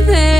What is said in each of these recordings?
breathing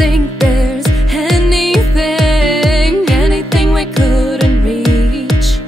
think there's anything, anything we couldn't reach.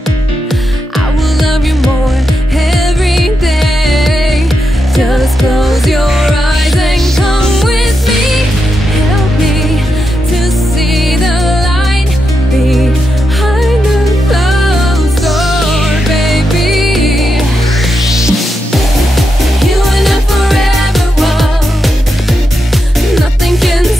I will love you more every day. Just close your eyes and come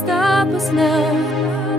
stop us now.